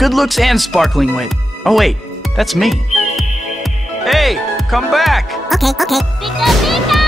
Good looks and sparkling wit. Oh wait, that's me. Hey, come back! Okay, okay. Pika pika!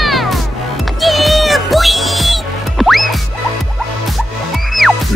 Yeah, boy!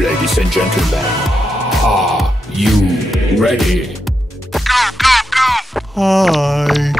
Ladies and gentlemen, are you ready? Go, go, go! Hi.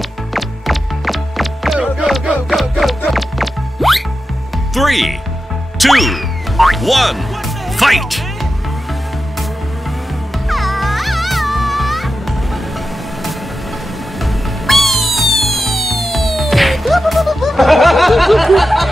Go, go, go, go, go, go! Three, two, one, fight!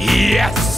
Yes!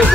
All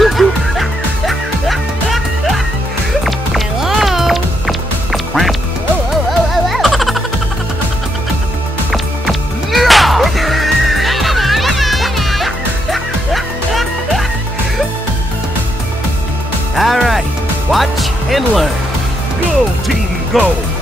right, watch and learn. Go, team, go!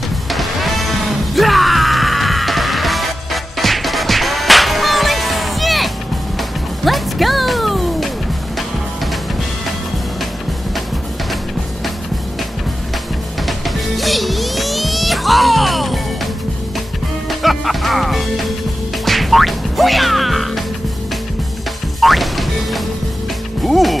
Ooh!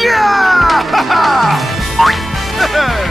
Yours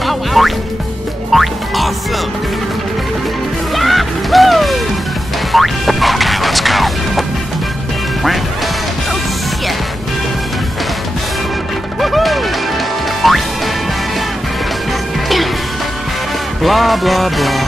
wow, wow, wow, wow, wow! Awesome! Oh shit! Woohoo! Blah, blah, blah.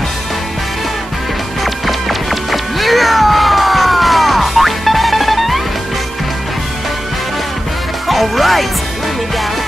Yeah! All right. Let me go.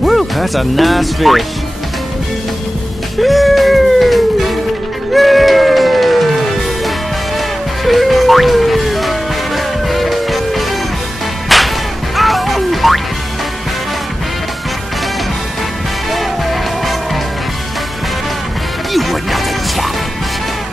Woo, that's a nice fish.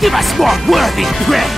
Give us more worthy prey.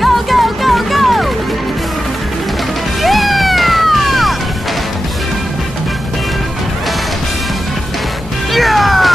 Go, go, go, go! Yeah!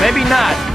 Maybe not.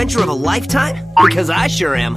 Adventure of a lifetime? Because I sure am.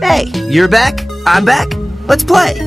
Hey, you're back? I'm back? Let's play!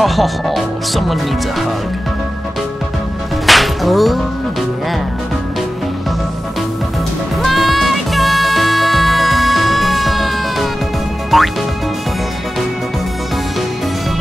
Oh, someone needs a hug. Oh, yeah.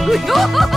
Holy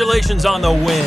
Congratulations on the win.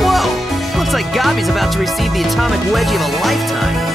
Whoa! Looks like Gabi's about to receive the atomic wedgie of a lifetime.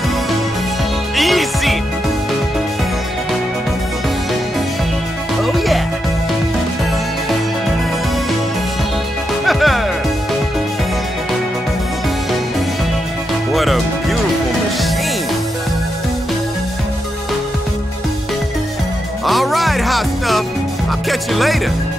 Catch you later.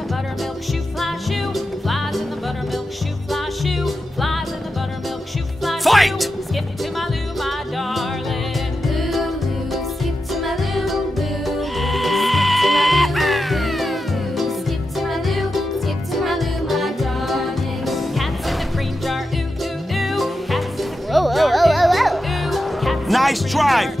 Let's drive.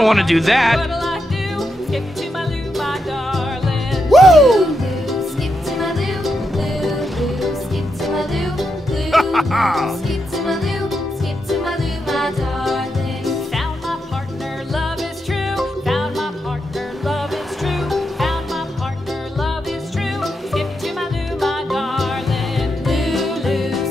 don't want to do that.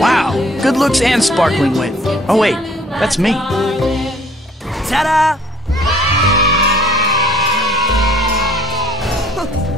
Wow, good looks and sparkling wit. Oh wait, that's me. Ta-da!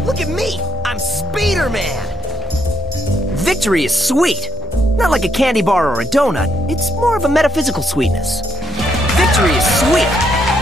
Look, at me! I'm Speederman. Victory is sweet! Not like a candy bar or a donut. It's more of a metaphysical sweetness. Victory is sweet!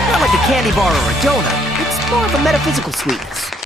Not like a candy bar or a donut. It's more of a metaphysical sweetness.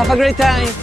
Have a great time.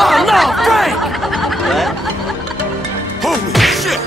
Oh no, Frank! Holy shit!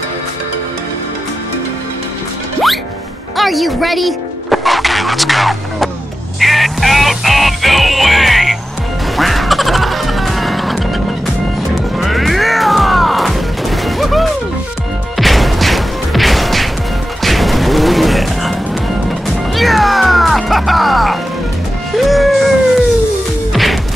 Are you ready?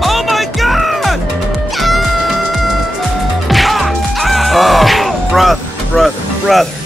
Oh my god! Oh, brother, brother, brother.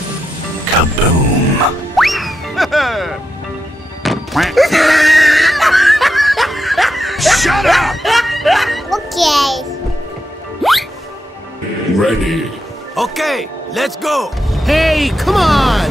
Okay, let's go. Hey, come on!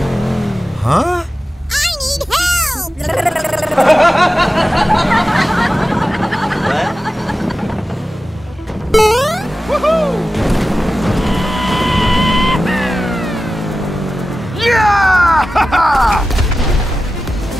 Huh? I need help! yeah!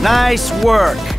Nice work.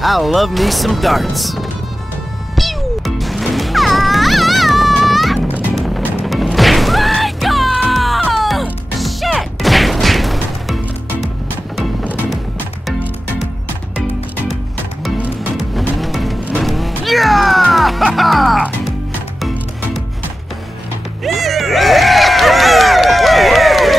I love me some darts.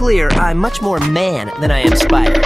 Clear, I'm much more man than I am spider.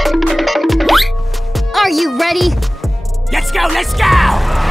Are you ready? Let's go, let's go!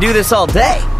Do this all day.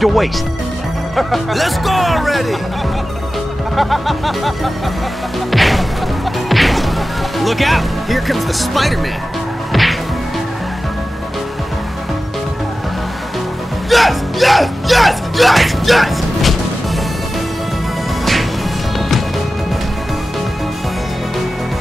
To waste. Let's go already! Look out! Here comes the Spider-Man. Yes! Yes! Yes! Yes! Yes!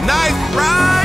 Nice ride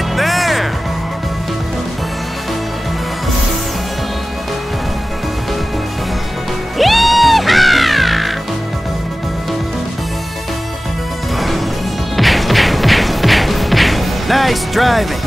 driving.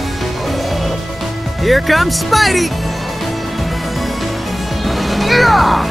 Here comes Spidey! Yeah!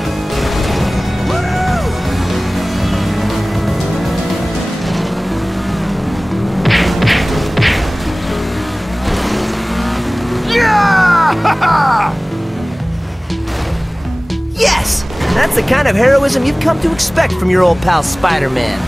yes! That's the kind of heroism you've come to expect from your old pal Spider-Man.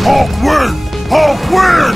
Hulk win! Hulk win!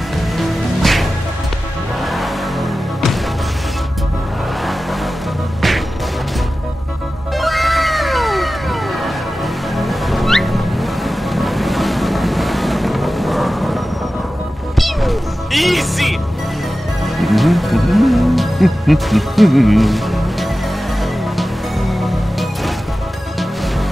Ooh!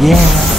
Yeah.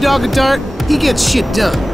dog a dart, he gets shit done.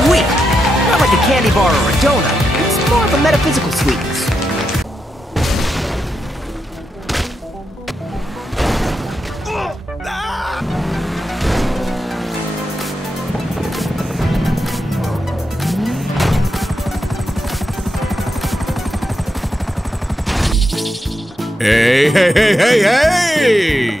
hey, hey, hey, hey!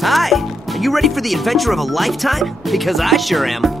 Hi! Are you ready for the adventure of a lifetime? Because I sure am.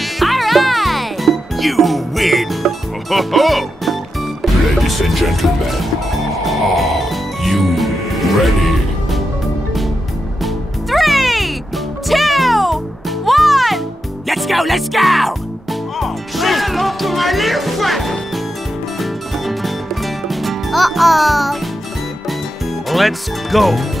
go.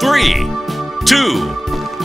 three, two,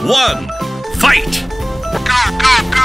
one, fight! Go, go, go!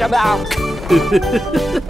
Goodbye! Oh.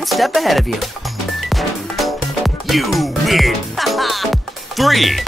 One step ahead of you. You win. Three,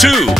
two,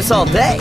this all day.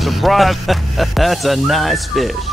Surprise! That's a nice fish.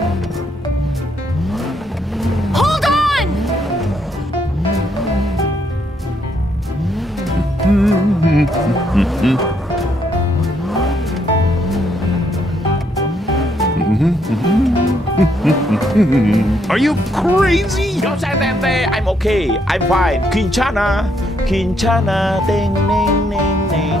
Crazy? Don't say that there. I'm okay. I'm fine. Quinchana. Quinchana. Ding, ding, ding, ding.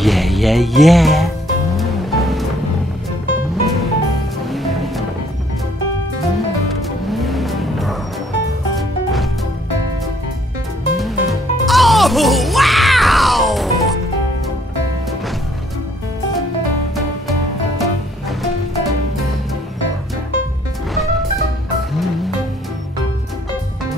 Yeah, yeah, yeah.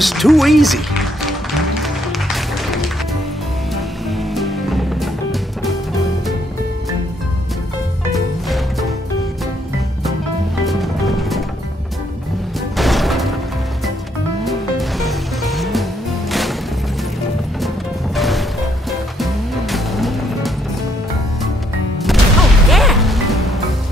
Was too easy.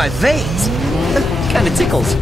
My veins. Kinda tickles.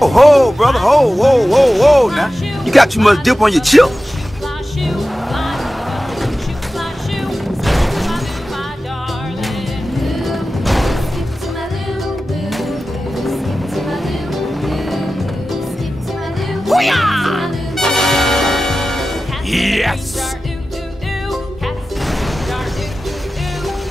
Oh, ho, brother, ho, whoa, whoa, whoa. Now, you got too much dip on your chip.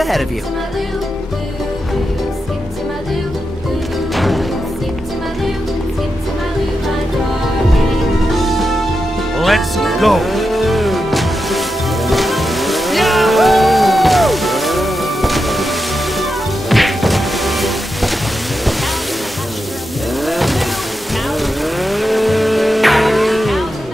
Ahead of you.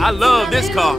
I love this car.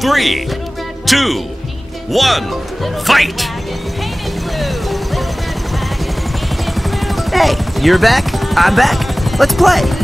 Three, two, one, fight! Hey, you're back, I'm back, let's play!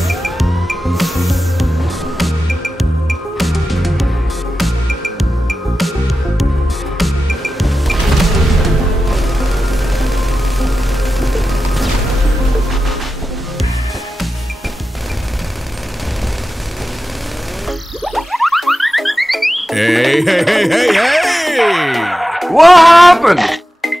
Hey, hey, hey, hey, hey! What happened? Okay.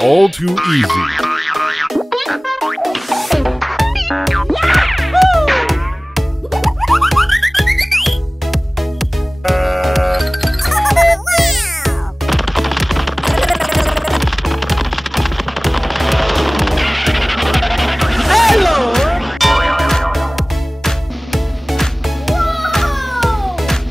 All too easy.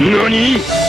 何？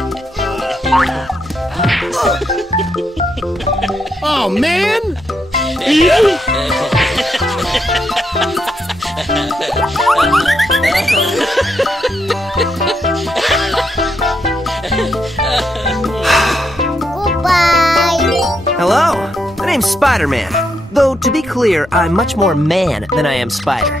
much more man than I am spider.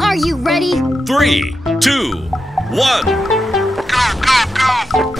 Are you ready? Three, two, one. Go, go, go!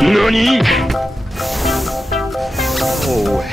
Nani? Oh,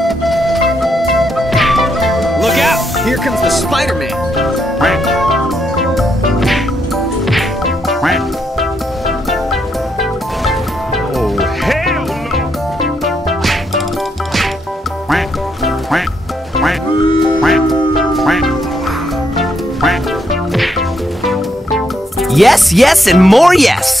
Yes, yes, and more yes.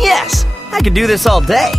yes, I could do this all day.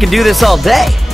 can do this all day.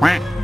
Get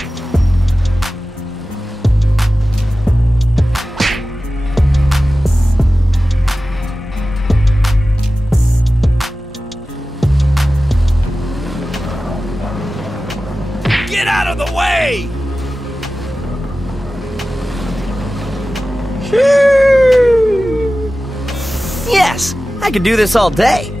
could do this all day.